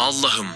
Allah'ım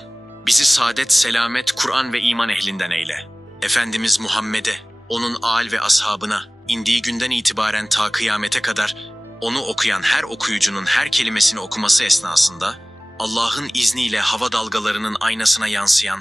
bizi saadet, selamet, Kur'an ve iman ehlinden eyle. Efendimiz Muhammed'e, onun âl ve ashabına indiği günden itibaren ta kıyamete kadar onu okuyan her okuyucunun her kelimesini okuması esnasında Allah'ın izniyle hava dalgalarının aynasına yansıyan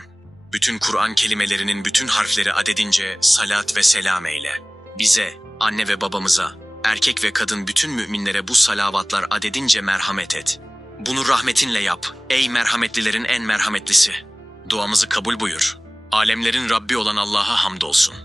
bütün Kur'an kelimelerinin bütün harfleri adedince salat ve selam eyle. Bize, anne ve babamıza, erkek ve kadın bütün müminlere bu salavatlar adedince merhamet et. Bunu rahmetinle yap, ey merhametlilerin en merhametlisi. Duamızı kabul buyur. Alemlerin Rabbi olan Allah'a hamdolsun.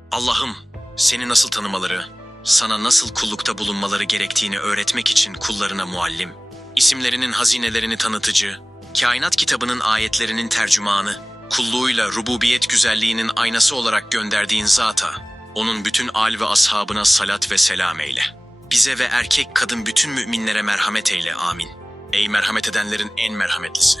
Allah'ım, seni nasıl tanımaları, sana nasıl kullukta bulunmaları gerektiğini öğretmek için kullarına muallim, isimlerinin hazinelerini tanıtıcı, kainat kitabının ayetlerinin tercümanı, kulluğuyla rububiyet güzelliğinin aynası olarak gönderdiğin zata, onun bütün al ve ashabına salat ve selam eyle. Bize ve erkek kadın bütün müminlere merhamet eyle amin. Ey merhamet edenlerin en merhametlisi.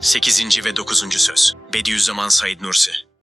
8. ve 9. söz. Bediüzzaman Said Nursi